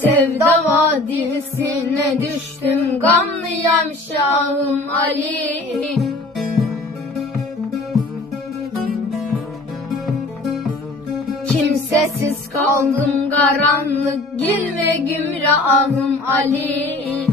Sevda vadisine düştüm gamlıyam Şahım Ali Kimsesiz kaldım karanlık gül ve gümrahım Ali.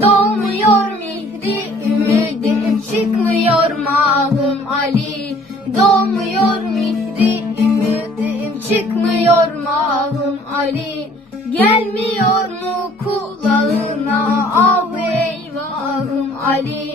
Doğmuyor mihri ümidim çıkmıyor mahım Ali. Doğmuyor mihri ümidim çıkmıyor mahım Ali. Gelmiyor mu kulağına ah eyvahım Ali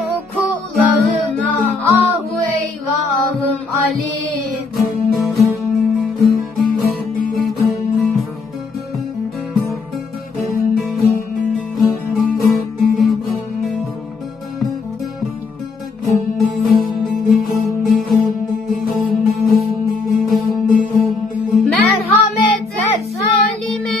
Merhamet et halime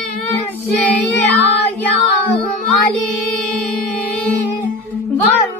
her agahım Ali. Var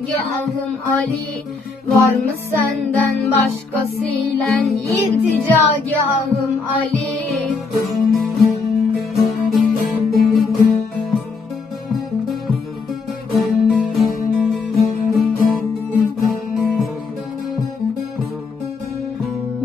ilticagahım Ali? Var mı senden başkasıyla ilticagahım Ali?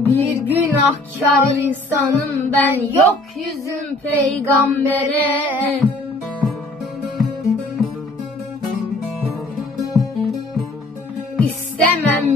Bir günahkar insanım ben yok yüzüm peygambere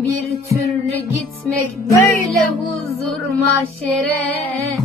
Bir türlü gitmek böyle huzur mahşere.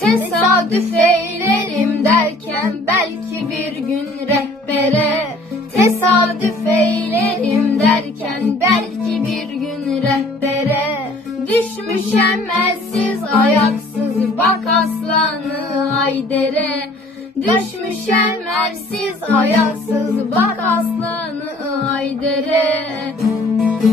Tesadüf eylerim derken belki bir gün rehbere. Tesadüf eylerim derken belki bir gün rehbere. Düşmüşem elsiz ayaksız bak aslanı haydere Düşmüşem elsiz ayaksız bak aslanı haydere.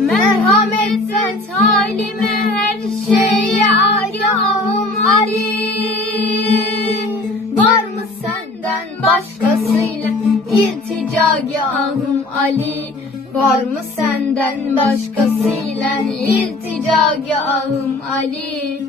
Merhamet et halime her şeye senden başkasıyla ilticagahım Ali Var mı senden başkasıyla ilticagahım Ali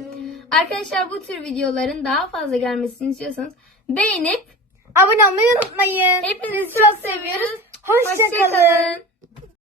Arkadaşlar bu tür videoların daha fazla gelmesini istiyorsanız beğenip Abone olmayı unutmayın. hepinizi çok seviyoruz. Hoşça Hoşça.